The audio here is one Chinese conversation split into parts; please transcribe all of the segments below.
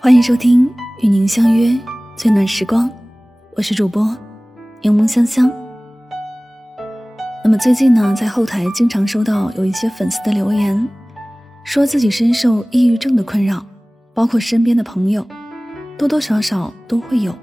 欢迎收听与您相约最暖时光，我是主播柠檬香香。那么最近呢，在后台经常收到有一些粉丝的留言，说自己深受抑郁症的困扰，包括身边的朋友，多多少少都会有。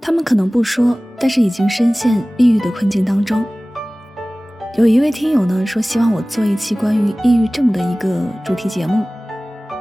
他们可能不说，但是已经深陷抑郁的困境当中。有一位听友呢说，希望我做一期关于抑郁症的一个主题节目。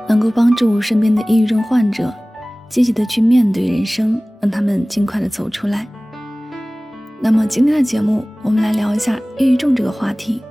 能够帮助身边的抑郁症患者积极的去面对人生，让他们尽快的走出来。那么今天的节目，我们来聊一下抑郁症这个话题。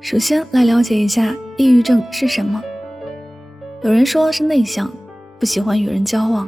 首先来了解一下抑郁症是什么。有人说是内向，不喜欢与人交往；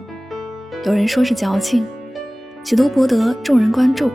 有人说是矫情，企图博得众人关注；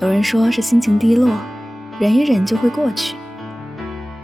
有人说是心情低落，忍一忍就会过去。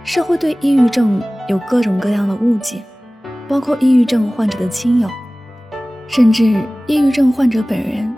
社会对抑郁症有各种各样的误解，包括抑郁症患者的亲友，甚至抑郁症患者本人。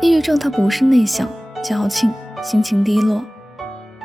抑郁症它不是内向、矫情、心情低落，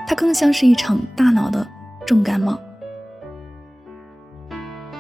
它更像是一场大脑的重感冒。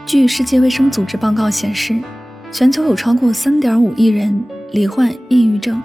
据世界卫生组织报告显示，全球有超过3.5亿人罹患抑郁症，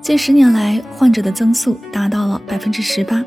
近十年来患者的增速达到了百分之十八。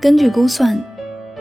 根据估算，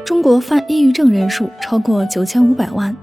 中国患抑郁症人数超过九千五百万，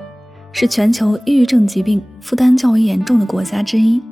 是全球抑郁症疾病负担较为严重的国家之一。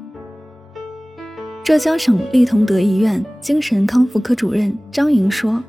浙江省利同德医院精神康复科主任张莹说：“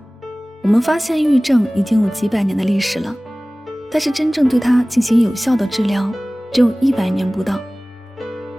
我们发现抑郁症已经有几百年的历史了，但是真正对它进行有效的治疗，只有一百年不到。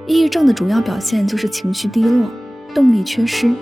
抑郁症的主要表现就是情绪低落、动力缺失。”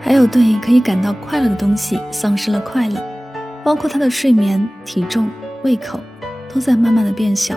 还有对可以感到快乐的东西丧失了快乐，包括他的睡眠、体重、胃口，都在慢慢的变小。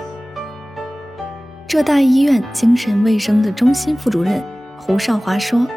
浙大医院精神卫生的中心副主任胡少华说：“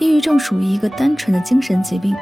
抑郁症属于一个单纯的精神疾病，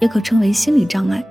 也可称为心理障碍。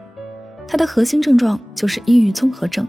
它的核心症状就是抑郁综合症。”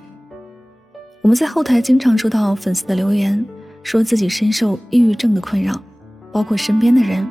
我们在后台经常收到粉丝的留言，说自己深受抑郁症的困扰，包括身边的人。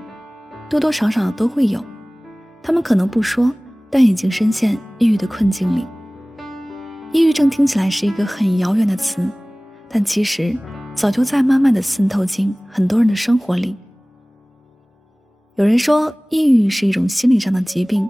多多少少都会有，他们可能不说，但已经深陷抑郁的困境里。抑郁症听起来是一个很遥远的词，但其实早就在慢慢的渗透进很多人的生活里。有人说，抑郁是一种心理上的疾病，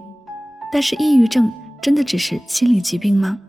但是抑郁症真的只是心理疾病吗？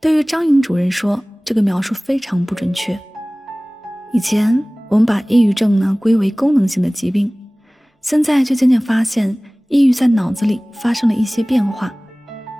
对于张颖主任说，这个描述非常不准确。以前我们把抑郁症呢归为功能性的疾病。现在却渐渐发现，抑郁在脑子里发生了一些变化，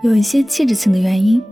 有一些器质性的原因。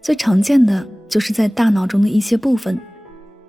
最常见的就是在大脑中的一些部分，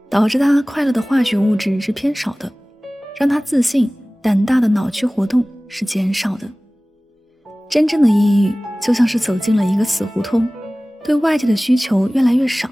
导致他快乐的化学物质是偏少的，让他自信、胆大的脑区活动是减少的。真正的抑郁就像是走进了一个死胡同，对外界的需求越来越少，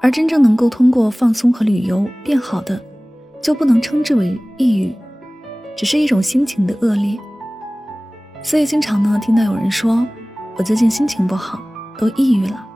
而真正能够通过放松和旅游变好的，就不能称之为抑郁。只是一种心情的恶劣，所以经常呢听到有人说我最近心情不好，都抑郁了。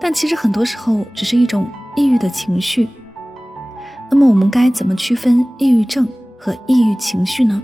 但其实很多时候只是一种抑郁的情绪。那么我们该怎么区分抑郁症和抑郁情绪呢？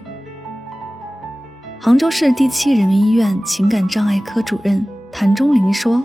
杭州市第七人民医院情感障碍科主任谭忠林说：“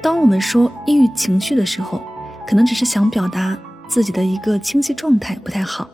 当我们说抑郁情绪的时候，可能只是想表达自己的一个清晰状态不太好。”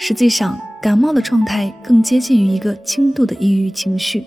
实际上，感冒的状态更接近于一个轻度的抑郁情绪。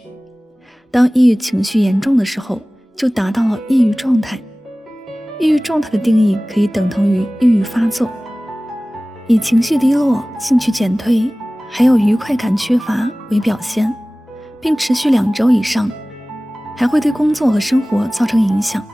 当抑郁情绪严重的时候，就达到了抑郁状态。抑郁状态的定义可以等同于抑郁发作，以情绪低落、兴趣减退，还有愉快感缺乏为表现，并持续两周以上，还会对工作和生活造成影响。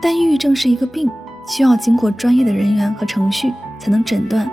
但抑郁症是一个病，需要经过专业的人员和程序才能诊断。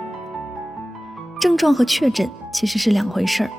症状和确诊其实是两回事儿。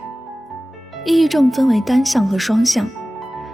抑郁症分为单向和双向。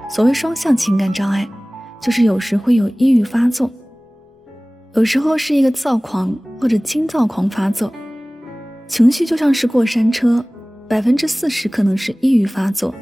所谓双向情感障碍，就是有时会有抑郁发作，有时候是一个躁狂或者轻躁狂发作。情绪就像是过山车，百分之四十可能是抑郁发作，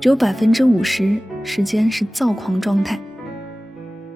只有百分之五十时间是躁狂状态。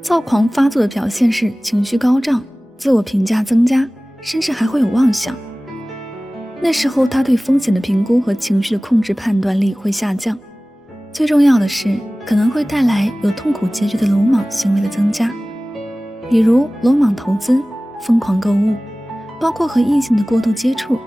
躁狂发作的表现是情绪高涨、自我评价增加，甚至还会有妄想。那时候，他对风险的评估和情绪的控制判断力会下降，最重要的是，可能会带来有痛苦结局的鲁莽行为的增加，比如鲁莽投资、疯狂购物，包括和异性的过度接触，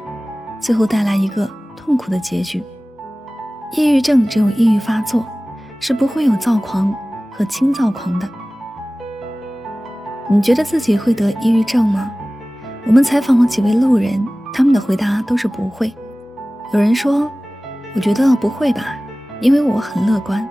最后带来一个痛苦的结局。抑郁症只有抑郁发作，是不会有躁狂和轻躁狂的。你觉得自己会得抑郁症吗？我们采访了几位路人，他们的回答都是不会。有人说：“我觉得不会吧，因为我很乐观。”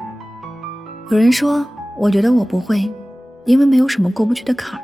有人说：“我觉得我不会，因为没有什么过不去的坎儿。”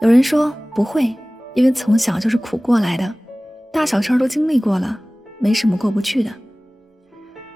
有人说：“不会，因为从小就是苦过来的，大小事儿都经历过了，没什么过不去的。”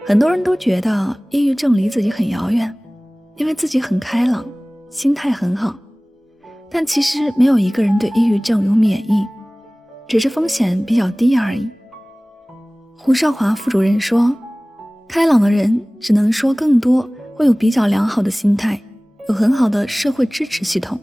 很多人都觉得抑郁症离自己很遥远，因为自己很开朗，心态很好。但其实没有一个人对抑郁症有免疫，只是风险比较低而已。胡少华副主任说：“开朗的人只能说更多会有比较良好的心态，有很好的社会支持系统，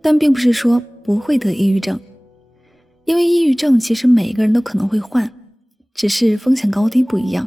但并不是说不会得抑郁症，因为抑郁症其实每一个人都可能会患，只是风险高低不一样。”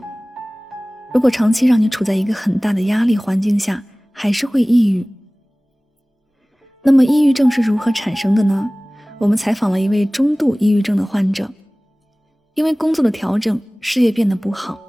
如果长期让你处在一个很大的压力环境下，还是会抑郁。那么，抑郁症是如何产生的呢？我们采访了一位中度抑郁症的患者，因为工作的调整，事业变得不好，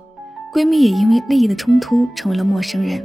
闺蜜也因为利益的冲突成为了陌生人，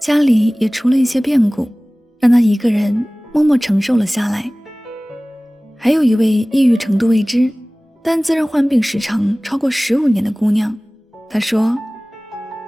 家里也出了一些变故，让她一个人默默承受了下来。还有一位抑郁程度未知，但自认患病时长超过十五年的姑娘，她说。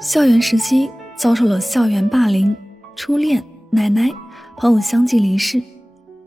校园时期遭受了校园霸凌、初恋、奶奶、朋友相继离世，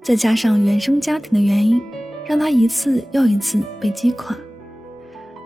再加上原生家庭的原因，让他一次又一次被击垮。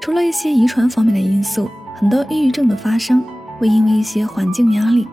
除了一些遗传方面的因素，很多抑郁症的发生会因为一些环境压力，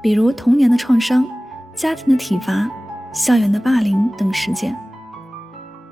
比如童年的创伤、家庭的体罚、校园的霸凌等事件。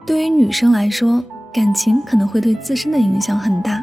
对于女生来说，感情可能会对自身的影响很大。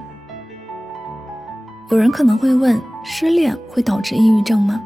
有人可能会问：失恋会导致抑郁症吗？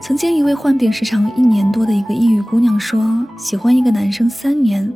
曾经一位患病时长一年多的一个抑郁姑娘说：“喜欢一个男生三年，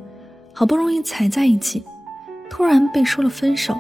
好不容易才在一起，突然被说了分手，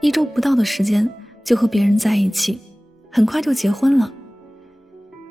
一周不到的时间就和别人在一起，很快就结婚了。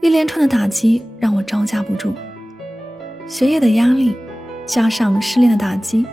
一连串的打击让我招架不住，学业的压力加上失恋的打击，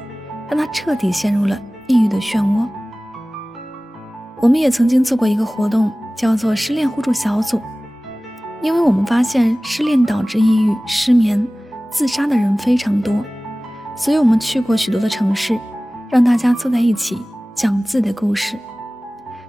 让她彻底陷入了抑郁的漩涡。”我们也曾经做过一个活动，叫做“失恋互助小组”，因为我们发现失恋导致抑郁、失眠、自杀的人非常多，所以我们去过许多的城市，让大家坐在一起讲自己的故事，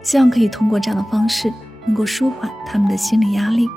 希望可以通过这样的方式能够舒缓他们的心理压力。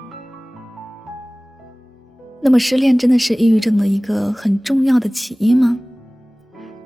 那么，失恋真的是抑郁症的一个很重要的起因吗？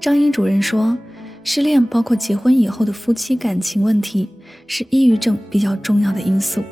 张英主任说。失恋包括结婚以后的夫妻感情问题，是抑郁症比较重要的因素。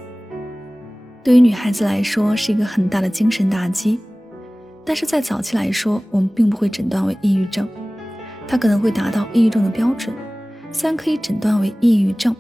对于女孩子来说，是一个很大的精神打击。但是在早期来说，我们并不会诊断为抑郁症，它可能会达到抑郁症的标准，虽然可以诊断为抑郁症，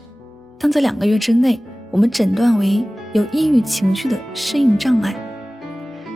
但在两个月之内，我们诊断为有抑郁情绪的适应障碍，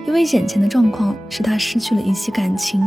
因为眼前的状况是他失去了一些感情，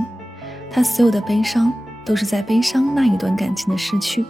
他所有的悲伤。都是在悲伤那一段感情的失去。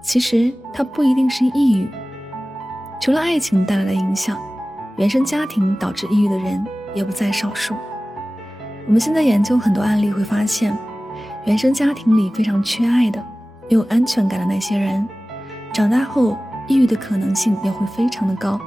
其实它不一定是抑郁，除了爱情带来的影响，原生家庭导致抑郁的人也不在少数。我们现在研究很多案例，会发现，原生家庭里非常缺爱的、没有安全感的那些人，长大后抑郁的可能性也会非常的高。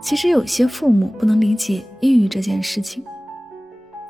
其实有些父母不能理解抑郁这件事情，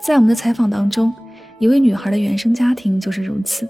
在我们的采访当中。一位女孩的原生家庭就是如此，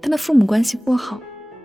她的父母关系不好，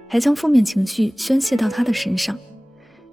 还将负面情绪宣泄到她的身上，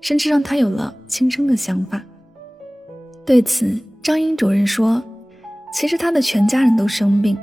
甚至让他有了轻生的想法。对此，张英主任说：“其实他的全家人都生病，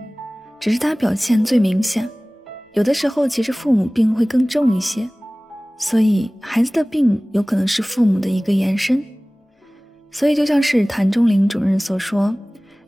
只是他表现最明显。有的时候，其实父母病会更重一些，所以孩子的病有可能是父母的一个延伸。所以，就像是谭中林主任所说，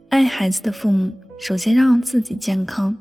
爱孩子的父母。”首先让自己健康，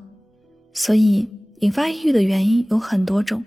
所以引发抑郁的原因有很多种。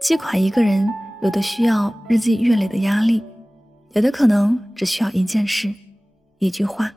击垮一个人，有的需要日积月累的压力，有的可能只需要一件事、一句话。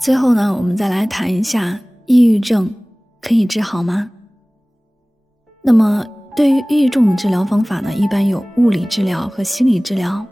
最后呢，我们再来谈一下抑郁症可以治好吗？那么，对于抑郁症的治疗方法呢，一般有物理治疗和心理治疗。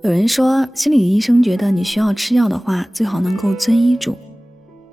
有人说，心理医生觉得你需要吃药的话，最好能够遵医嘱。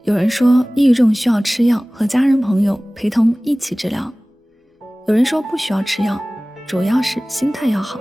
有人说，抑郁症需要吃药，和家人朋友陪同一起治疗。有人说不需要吃药，主要是心态要好。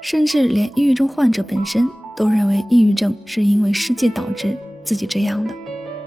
甚至连抑郁症患者本身都认为抑郁症是因为世界导致自己这样的，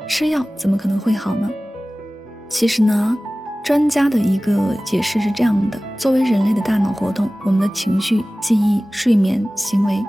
吃药怎么可能会好呢？其实呢，专家的一个解释是这样的：作为人类的大脑活动，我们的情绪、记忆、睡眠、行为，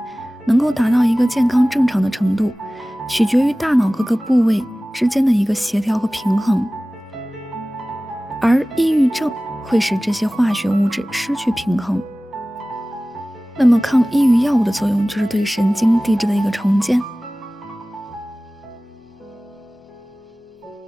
能够达到一个健康正常的程度，取决于大脑各个部位之间的一个协调和平衡。而抑郁症会使这些化学物质失去平衡。那么，抗抑郁药物的作用就是对神经递质的一个重建。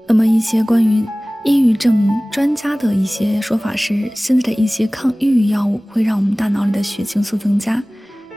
那么，一些关于抑郁症专家的一些说法是，现在的一些抗抑郁药物会让我们大脑里的血清素增加，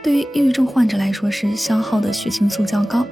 对于抑郁症患者来说是消耗的血清素较高，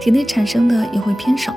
体内产生的也会偏少，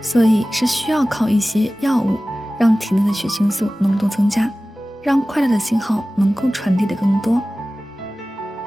所以是需要靠一些药物让体内的血清素浓度增加，让快乐的信号能够传递的更多。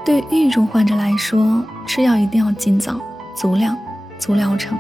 对抑郁症患者来说，吃药一定要尽早、足量、足疗程。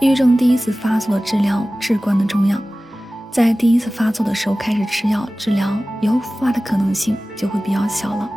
抑郁症第一次发作的治疗至关的重要，在第一次发作的时候开始吃药治疗，以后复发的可能性就会比较小了。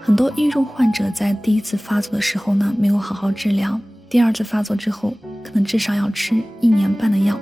很多抑郁症患者在第一次发作的时候呢，没有好好治疗，第二次发作之后，可能至少要吃一年半的药，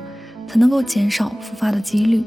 才能够减少复发的几率。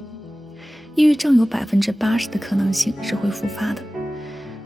抑郁症有百分之八十的可能性是会复发的。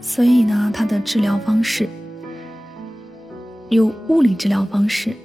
所以呢，它的治疗方式有物理治疗方式，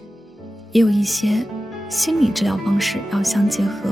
也有一些心理治疗方式要相结合。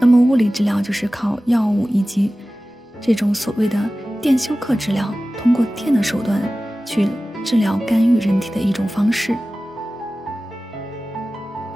那么物理治疗就是靠药物以及这种所谓的电休克治疗，通过电的手段去治疗干预人体的一种方式。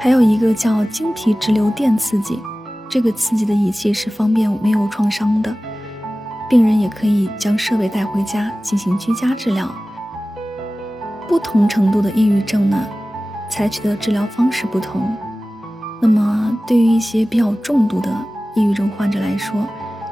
还有一个叫晶体直流电刺激，这个刺激的仪器是方便没有创伤的。病人也可以将设备带回家进行居家治疗。不同程度的抑郁症呢，采取的治疗方式不同。那么，对于一些比较重度的抑郁症患者来说，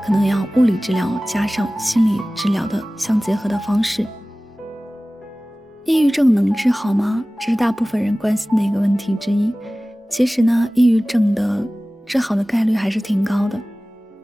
可能要物理治疗加上心理治疗的相结合的方式。抑郁症能治好吗？这是大部分人关心的一个问题之一。其实呢，抑郁症的治好的概率还是挺高的。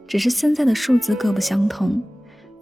只是现在的数字各不相同，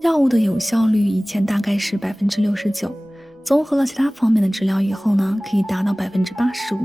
药物的有效率以前大概是百分之六十九，综合了其他方面的治疗以后呢，可以达到百分之八十五。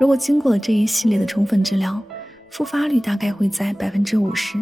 如果经过了这一系列的充分治疗，复发率大概会在百分之五十；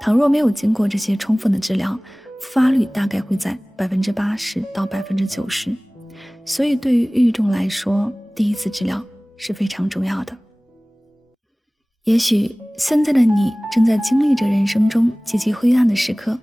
倘若没有经过这些充分的治疗，复发率大概会在百分之八十到百分之九十。所以，对于抑郁症来说，第一次治疗是非常重要的。也许现在的你正在经历着人生中极其灰暗的时刻。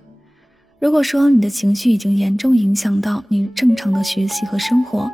如果说你的情绪已经严重影响到你正常的学习和生活，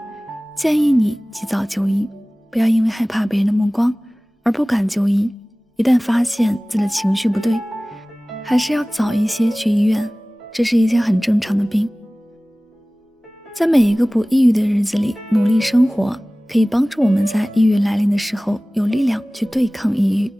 建议你及早就医，不要因为害怕别人的目光而不敢就医。一旦发现自己的情绪不对，还是要早一些去医院，这是一件很正常的病。在每一个不抑郁的日子里，努力生活可以帮助我们在抑郁来临的时候有力量去对抗抑郁。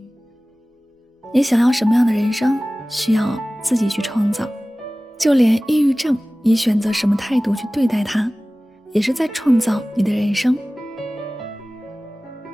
你想要什么样的人生，需要自己去创造。就连抑郁症，你选择什么态度去对待它，也是在创造你的人生。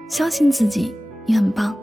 相信自己，你很棒，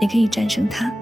你可以战胜它。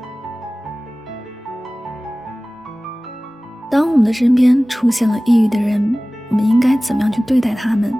当我们的身边出现了抑郁的人，我们应该怎么样去对待他们？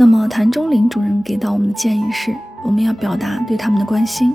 那么谭中林主任给到我们的建议是，我们要表达对他们的关心。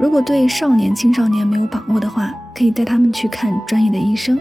如果对少年、青少年没有把握的话，可以带他们去看专业的医生。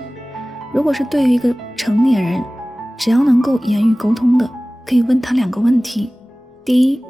如果是对于一个成年人，只要能够言语沟通的，可以问他两个问题：第一，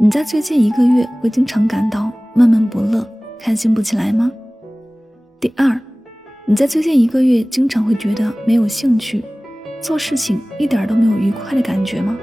你在最近一个月会经常感到闷闷不乐、开心不起来吗？第二，你在最近一个月经常会觉得没有兴趣，做事情一点都没有愉快的感觉吗？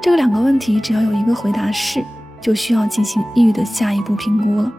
这个两个问题，只要有一个回答是。就需要进行抑郁的下一步评估了。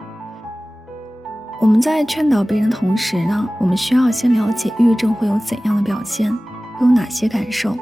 我们在劝导别人的同时呢，我们需要先了解抑郁症会有怎样的表现，会有哪些感受。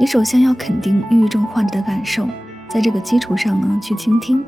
你首先要肯定抑郁症患者的感受，在这个基础上呢，去倾听，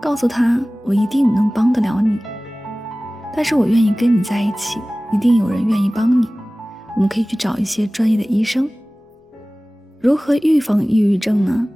告诉他我一定能帮得了你。但是我愿意跟你在一起，一定有人愿意帮你。我们可以去找一些专业的医生。如何预防抑郁症呢？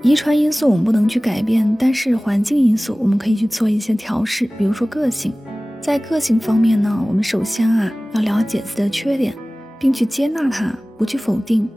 遗传因素我们不能去改变，但是环境因素我们可以去做一些调试。比如说个性，在个性方面呢，我们首先啊要了解自己的缺点，并去接纳它，不去否定，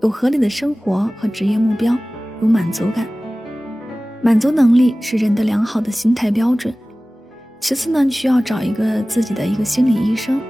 有合理的生活和职业目标，有满足感。满足能力是人的良好的心态标准。其次呢，需要找一个自己的一个心理医生，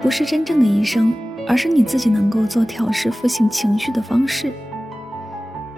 不是真正的医生，而是你自己能够做调试负性情绪的方式。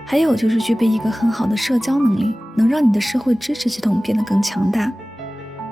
还有就是具备一个很好的社交能力，能让你的社会支持系统变得更强大。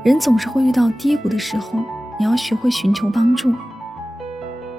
人总是会遇到低谷的时候，你要学会寻求帮助。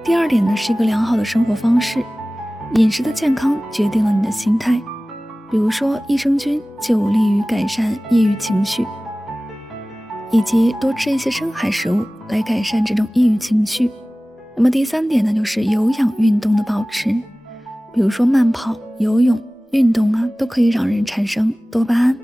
第二点呢，是一个良好的生活方式，饮食的健康决定了你的心态。比如说，益生菌就有利于改善抑郁情绪，以及多吃一些深海食物来改善这种抑郁情绪。那么第三点呢，就是有氧运动的保持，比如说慢跑、游泳。运动啊，都可以让人产生多巴胺。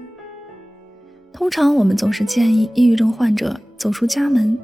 通常我们总是建议抑郁症患者走出家门，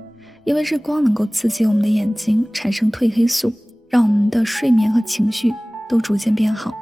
因为日光能够刺激我们的眼睛，产生褪黑素，让我们的睡眠和情绪都逐渐变好。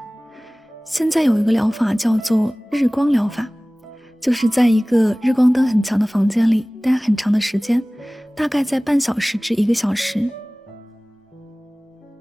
现在有一个疗法叫做日光疗法，就是在一个日光灯很强的房间里待很长的时间，大概在半小时至一个小时。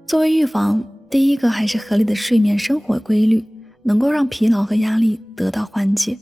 作为预防，第一个还是合理的睡眠生活规律。能够让疲劳和压力得到缓解。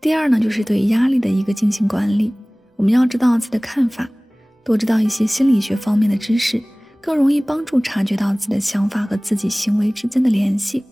第二呢，就是对压力的一个进行管理。我们要知道自己的看法，多知道一些心理学方面的知识，更容易帮助察觉到自己的想法和自己行为之间的联系。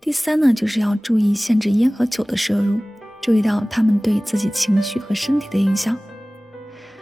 第三呢，就是要注意限制烟和酒的摄入，注意到他们对自己情绪和身体的影响。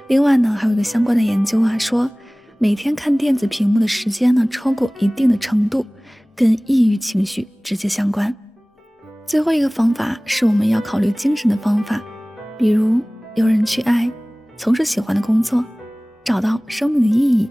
另外呢，还有一个相关的研究啊，说每天看电子屏幕的时间呢，超过一定的程度。跟抑郁情绪直接相关。最后一个方法是我们要考虑精神的方法，比如有人去爱，从事喜欢的工作，找到生命的意义。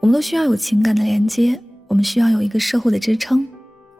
我们都需要有情感的连接，我们需要有一个社会的支撑，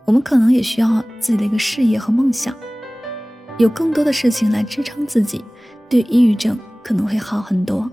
我们可能也需要自己的一个事业和梦想，有更多的事情来支撑自己，对抑郁症可能会好很多。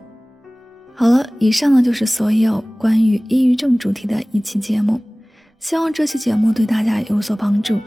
好了，以上呢就是所有关于抑郁症主题的一期节目。希望这期节目对大家有所帮助。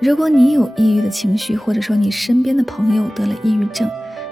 如果你有抑郁的情绪，或者说你身边的朋友得了抑郁症，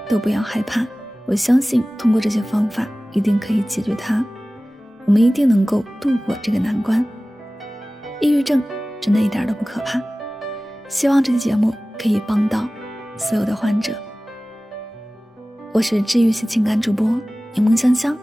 都不要害怕。我相信通过这些方法，一定可以解决它。我们一定能够度过这个难关。抑郁症真的一点都不可怕。希望这期节目可以帮到所有的患者。我是治愈系情感主播柠檬香香，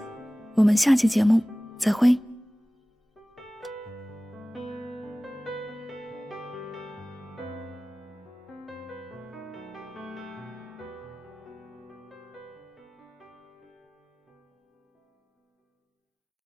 我们下期节目再会。